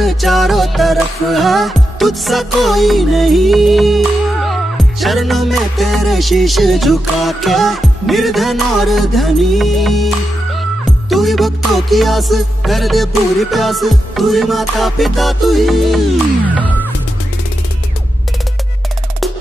चारों तरफ़, है, तुझसा कोई नहीं। चरणों में तेरे शीश झुका के निर्धन और धनी। तू ही भक्तों की आस, कर दे पूरी प्यास। तू ही माता पिता तू ही।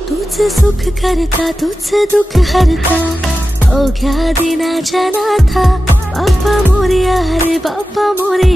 तुझसे सुख करता, तुझसे दुख हरता। ओ, क्या दिना जाना था? बापा मोरिया हरे बापा मोरिया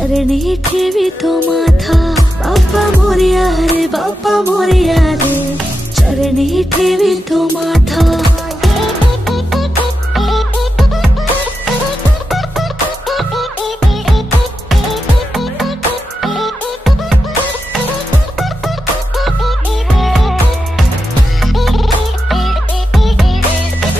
चरणी ठेवी तो माथा बापा मोरिया रे बापा मोरिया रे चरणी ठेवी तो माथा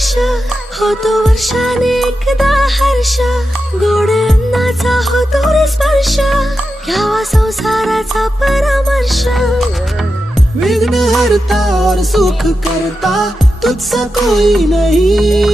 स्पर्श होतो वर्षाने एकदा हर्ष. गोड अन्नाचा होतो रे स्पर्श. घ्यावा संसाराचा परामर्श. विघ्न हरता और सुख करता तुझसा कोई नहीं.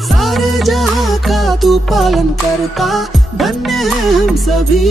सारे जहा का तू पालन करता धन्य है हम सभी.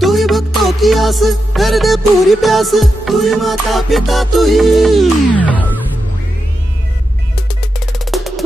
तू ही भक्तों की आस कर दे पूरी प्यास तू ही माता पिता तू ही.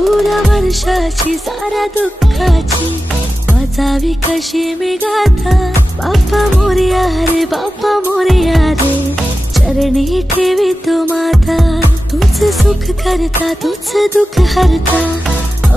पुरा वर्षाची सारा दुःखाची. वाचावी कशी मी गाथा? बाप्पा मोरिया रे बाप्पा मोरिया रे चरणी ठेवी तो माता तुझ सुख करता तुझ दुःख हरता.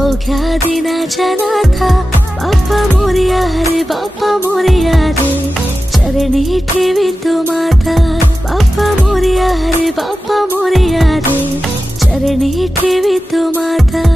ओघ्या दिनाच्या नाथा. बाप्पा मोरिया रे बाप्पा मोरिया रे चरणी ठेवी तो माता बाप्पा मोरिया रे बाप्पा मोरिया रे चरणी ठेवी तो माता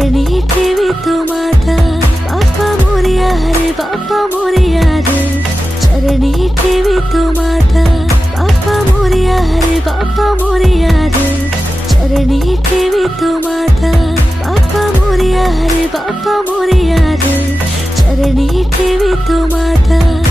चरणी ठेवी माता। बाप्पा मोरिया रे बाप्पा मोरिया रे। चरणी ठेवी तो माता। बाप्पा मोरिया रे बाप्पा मोरिया रे। चरणी ठेवी तो माता। बाप्पा मोरिया रे बाप्पा मोरिया रे। चरणी ठेवी तो माता।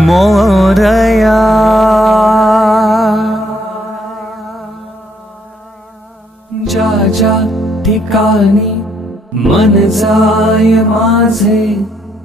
मोरया। ज्या ज्या ठिकाणी मन जाय माझे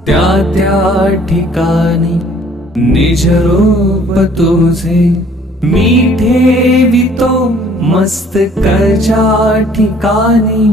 त्या त्या ठिकाणी निज रूप तुझे। मी ठेवितो मस्तकाच्या ठिकाणी,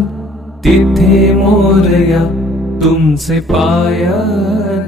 तिथे मोरया तुमचे पाय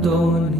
दोन।